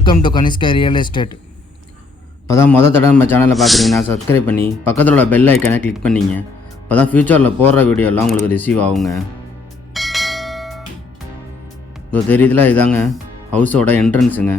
Welcome to Kanishka real estate இப்போ தான் மொதல் தடவை நம்ம சேனலை பார்க்குறீங்கன்னா சப்ஸ்கிரைப் பண்ணி பக்கத்தில் உள்ள பெல் ஐக்கனை கிளிக் பண்ணிங்க. இப்போ தான் ஃப்யூச்சரில் போடுற வீடியோலாம் உங்களுக்கு ரிசீவ் ஆகுங்க. இதோ தெரியுதுல இதாங்க ஹவுஸோட என்ட்ரன்ஸுங்க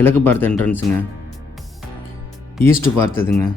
கிழக்கு பார்த்த என்ட்ரன்ஸுங்க ஈஸ்ட்டு பார்த்ததுங்க.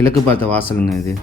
கிழக்கு பார்த்த வாசலுங்க இது.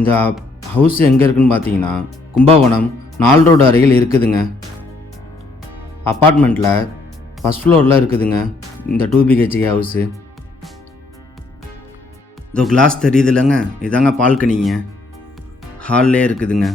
இந்த ஹவுஸ் எங்கே இருக்குன்னு பார்த்தீங்கன்னா கும்பகோணம் நால் ரோடு அருகில் இருக்குதுங்க. அப்பார்ட்மெண்ட்டில் ஃபஸ்ட் ஃப்ளோரில் இருக்குதுங்க இந்த டூ பிஹெச்கே ஹவுஸு இதோ கிளாஸ் தெரியுது இல்லைங்க இதாங்க பால்கனிங்க ஹால்லே இருக்குதுங்க.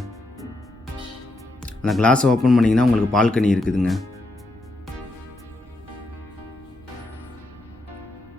அந்த கிளாஸை ஓப்பன் பண்ணிங்கன்னா உங்களுக்கு பால்கனி இருக்குதுங்க.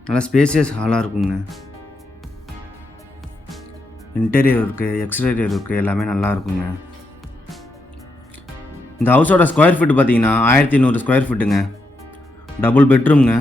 நல்லா ஸ்பேசியஸ் ஹாலாக இருக்குங்க. இன்டீரியர் இருக்குது எக்ஸ்டீரியர் இருக்குது எல்லாமே நல்லா இருக்குங்க. இந்த ஹவுஸோட ஸ்கொயர் ஃபீட் பார்த்தீங்கன்னா ஆயிரத்தி நூறு ஸ்கொயர் ஃபீட்டுங்க டபுள் பெட்ரூம்ங்க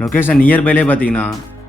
லொக்கேஷன் நியர்பைலே பார்த்தீங்கன்னா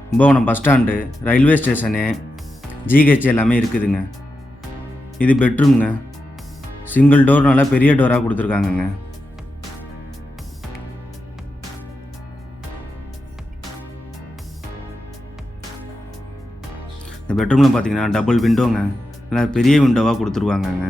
Kumbakonam bus stand railway station GH எல்லாமே இருக்குதுங்க. இது பெட்ரூம்ங்க சிங்கிள் டோர் நல்லா பெரிய டோராக கொடுத்துருக்காங்கங்க. இந்த பெட்ரூமில் பார்த்தீங்கன்னா டபுள் விண்டோங்க நல்லா பெரிய விண்டோவாக கொடுத்துருவாங்கங்க.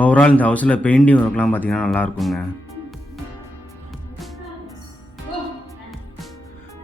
ஓவரால் இந்த ஹவுஸில் பெயிண்டிங் ஒர்க்லாம் பார்த்தீங்கன்னா நல்லாயிருக்குங்க.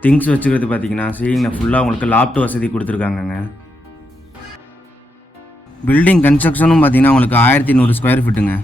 திங்ஸ் வச்சுக்கிறது பார்த்தீங்கன்னா சீலிங்கில் ஃபுல்லாக உங்களுக்கு லாப்ட் வசதி கொடுத்துருக்காங்கங்க. பில்டிங் கன்ஸ்ட்ரக்ஷனும் பார்த்தீங்கன்னா உங்களுக்கு ஆயிரத்தி நூறு ஸ்கொயர் ஃபீட்டுங்க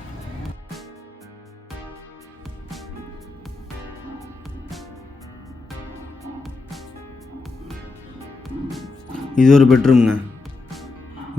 இது ஒரு பெட்ரூம்ங்க.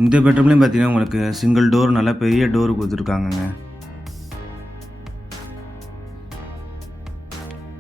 இந்த பெட்ரூம்லேயும் பார்த்தீங்கன்னா உங்களுக்கு சிங்கிள் டோர் நல்லா பெரிய டோர் கொடுத்துருக்காங்கங்க.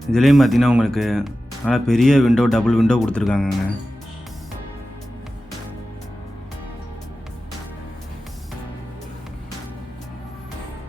இதுலேயும் பார்த்தீங்கன்னா உங்களுக்கு நல்லா பெரிய விண்டோ டபுள் விண்டோ கொடுத்துருக்காங்கங்க.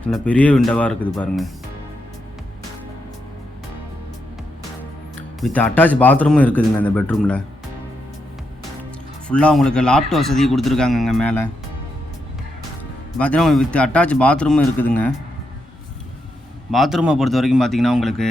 நல்ல பெரிய விண்டோவாக இருக்குது பாருங்கள் வித் அட்டாச் பாத்ரூமும் இருக்குதுங்க அந்த பெட்ரூமில் ஃபுல்லாக உங்களுக்கு லாப்ட் வசதி கொடுத்துருக்காங்கங்க மேலே. பார்த்தீங்கன்னா வித் அட்டாச் பாத்ரூமும் இருக்குதுங்க. பாத்ரூமை பொறுத்த வரைக்கும் பார்த்தீங்கன்னா உங்களுக்கு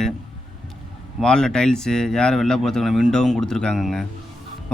வாலில் டைல்ஸு யார் வெளில போகிறதுக்கான விண்டோவும் கொடுத்துருக்காங்கங்க.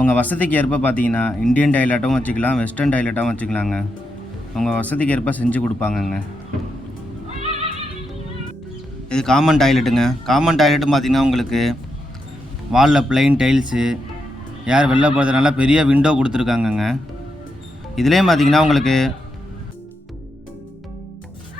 உங்கள் வசதிக்கு ஏற்ப பார்த்தீங்கன்னா இந்தியன் டாய்லெட்டாகவும் வச்சுக்கலாம் வெஸ்டர்ன் டைலட்டாகவும் வச்சுக்கலாங்க. உங்கள் வசதிக்கு ஏற்ப செஞ்சு கொடுப்பாங்கங்க. இது காமன் டாய்லெட்டுங்க காமன் டாய்லெட்டும் பார்த்தீங்கன்னா உங்களுக்கு வாலில் பிளைன் டைல்ஸு யார் வெளில போகிறது நல்லா பெரிய விண்டோ கொடுத்துருக்காங்கங்க. இதுலேயும் பார்த்தீங்கன்னா உங்களுக்கு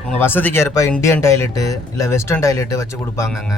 உங்கள் வசதிக்கு ஏற்ப இந்தியன் டாய்லெட்டு இல்லை வெஸ்டர்ன் டாய்லெட்டு வச்சு கொடுப்பாங்கங்க.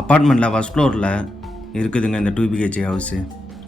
அப்பார்ட்மெண்ட்டில் ஃபஸ்ட் ஃப்ளோரில் இருக்குதுங்க இந்த டூ பிஹெச்ஏ ஹவுஸு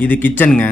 இது கிச்சனுங்க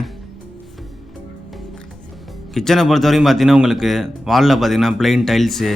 கிச்சனை பொறுத்த வரைக்கும் பார்த்தீங்கன்னா உங்களுக்கு வாலில் பார்த்தீங்கன்னா பிளெயின் டைல்ஸு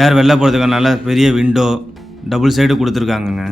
ஏர் வெளில போகிறதுக்கு நல்ல பெரிய விண்டோ டபுள் சைடு கொடுத்துருக்காங்கங்க.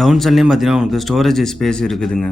டவுன் சைட்லேயும் பார்த்தீங்கன்னா உங்களுக்கு ஸ்டோரேஜ் ஸ்பேஸ் இருக்குதுங்க.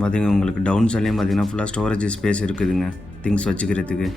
பார்த்திங்க உங்களுக்கு டவுன் சைட்லேயும் பார்த்தீங்கன்னா ஃபுல்லாக ஸ்டோரேஜ் ஸ்பேஸ் இருக்குதுங்க. திங்ஸ் வச்சுக்கிறதுக்கு.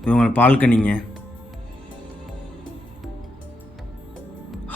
இது உங்களுக்கு பால்கனிங்க.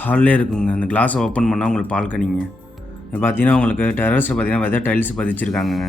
ஹால்லே இருக்குங்க. அந்த கிளாஸை ஓப்பன் பண்ணால் உங்களுக்கு பால்கனிங்க. பார்த்தீங்கன்னா உங்களுக்கு டெரஸில் பார்த்தீங்கன்னா வெதர் டைல்ஸ் பதிச்சிருக்காங்கங்க.